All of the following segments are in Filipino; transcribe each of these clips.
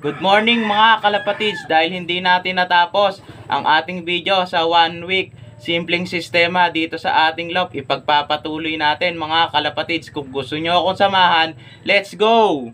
Good morning mga kalapatids dahil hindi natin natapos ang ating video sa one week simpleng sistema dito sa ating loft ipagpapatuloy natin mga kalapatids kung gusto nyo akong samahan let's go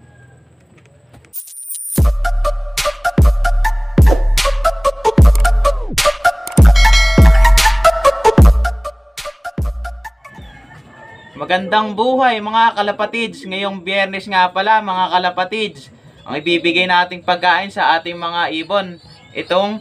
Magandang buhay mga kalapatids. Ngayong biyernes nga pala mga kalapatids. Ang ibibigay nating pagkain sa ating mga ibon. Itong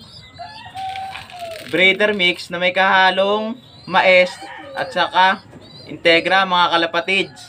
breeder mix na may kahalong mais at saka integra mga kalapatids.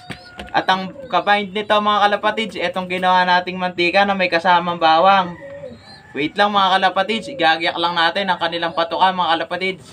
At ang kabind nito mga kalapatids, itong ginawa nating mantika na may kasamang bawang. Wait lang mga kalapatids, igagyak lang natin ang kanilang patuka mga kalapatids.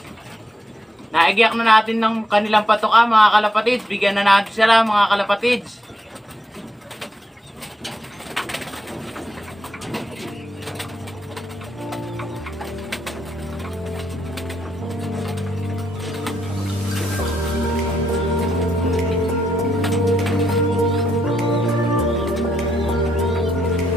Naigyak na natin ng kanilang patuka mga kalapatids. Bigyan na natin sila mga kalapatids.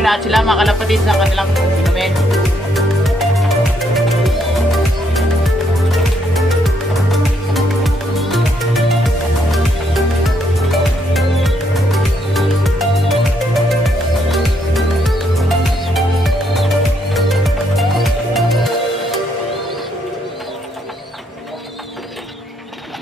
Bibigyan na rin natin sila mga kalapatids ng kanilang inumin.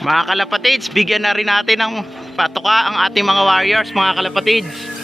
Mga kalapatids, bigyan na rin natin ng patuka ang ating mga warriors, mga kalapatids.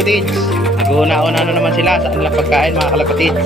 Kalapatids. Nag-una-una na naman sila sa kanilang pagkain mga kalapatids.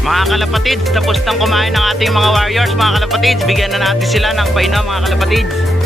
Mga kalapatids, tapos nang kumain ng ating mga warriors, mga kalapatids, bigyan na natin sila ng painom mga kalapatids.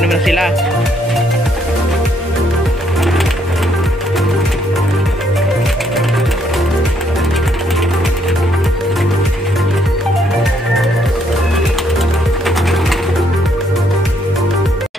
Kalapatids, umiinom na sila.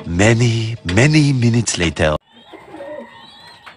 Many, many minutes later.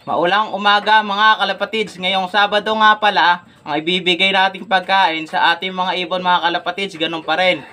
Maulang umaga mga kalapatids, ngayong Sabado nga pala, ang ibibigay nating pagkain sa ating mga ibon mga kalapatids, ganun pa rin.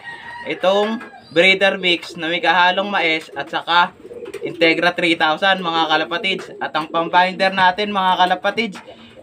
Itong breeder mix na may kahalong mais at saka Integra 3000 mga kalapatids. At ang pambinder natin mga kalapatids,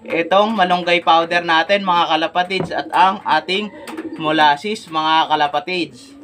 itong malunggay powder natin mga kalapatids at ang ating molasses mga kalapatids.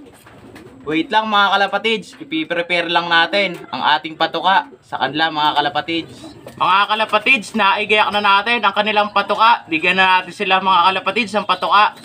Wait lang mga kalapatids, ipiprepare lang natin ang ating patuka sa kanila mga kalapatids. Mga kalapatids, naigayak na natin ang kanilang patuka. Bigyan na natin sila mga kalapatids ng patuka.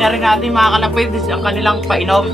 Na rin natin mga kalapatids ang kanilang painom.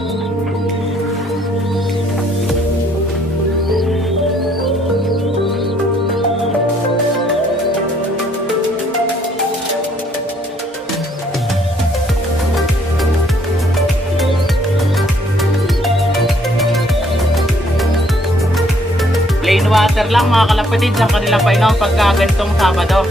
Plain water lang mga kalapatids ang kanilang painom pagka ganitong Sabado.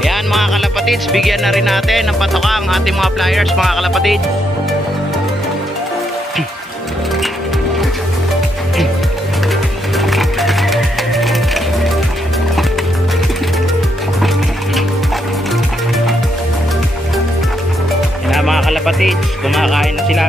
Ayan mga kalapatids, bigyan na rin natin ng patoka ang ating mga flyers mga kalapatids. Yan na mga kalapatids, kumakain na sila.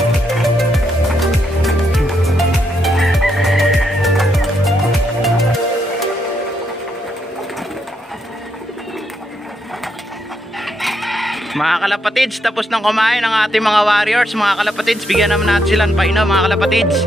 Mga kalapatids, tapos nang kumain ang ating mga warriors, mga kalapatids, bigyan naman natin sila ng painom, mga kalapatids.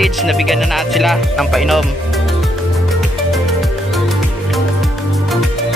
Kalapatids, nabigyan na natin sila ng painom.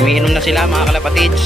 Umiinom na sila mga kalapatids.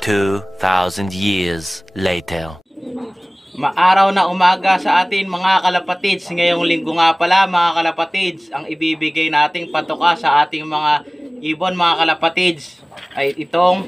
Two thousand years later. Maaraw na umaga sa atin mga kalapatids. Ngayong linggo nga pala mga kalapatids, ang ibibigay nating patoka sa ating mga ibon mga kalapatids ay itong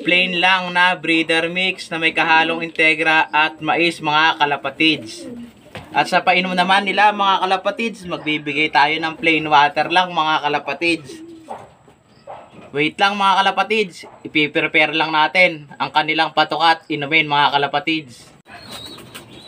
plain lang na breeder mix na may kahalong integra at mais mga kalapatids. At sa painom naman nila mga kalapatids, magbibigay tayo ng plain water lang mga kalapatids. Wait lang mga kalapatids, ipiprepare lang natin ang kanilang patoka at inumin mga kalapatids.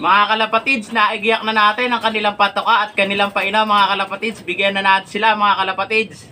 Mga kalapatids, naigiyak na natin ang kanilang patoka at kanilang painom mga kalapatids. Bigyan na natin sila mga kalapatids.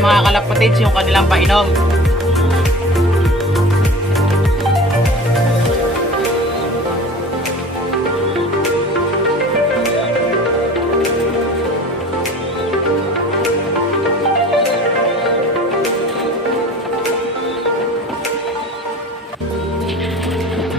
Mga kalapatids yung kanilang painom.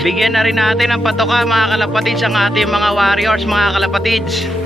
Bigyan na rin natin ng patoka mga kalapatids ang ating mga warriors mga kalapatids.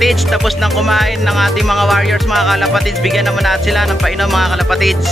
Kalapatids, tapos nang kumain ng ating mga warriors, mga kalapatids, bigyan naman natin sila ng painom mga kalapatids.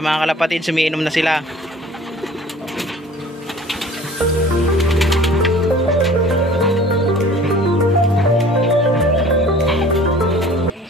Ayan mga kalapatid, sumiinom na sila.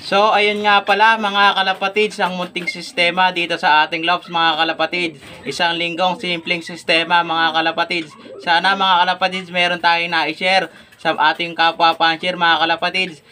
So ayun nga pala mga kalapatids ang munting sistema dito sa ating lobs mga kalapatids. Isang linggong simpleng sistema mga kalapatids. Sana mga kalapatids meron tayong na-share sa ating kapwa puncher mga kalapatids.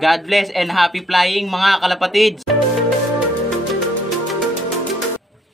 God bless and happy flying mga kalapatids.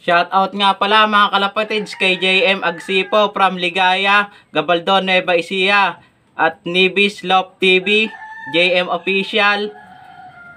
Shoutout nga pala mga kalapatids kay JM Agsipo from Ligaya, Gabaldon, Nueva Ecija at Nibis Love TV, JM Official,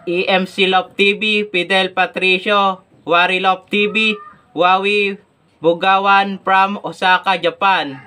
EMC Love TV, Fidel Patricio, Wari Love TV, Wawi Bugawan from Osaka, Japan,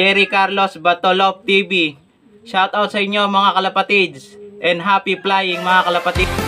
Jerry Carlos Bato Love TV. Shoutout sa inyo mga kalapatids and happy flying mga kalapatids.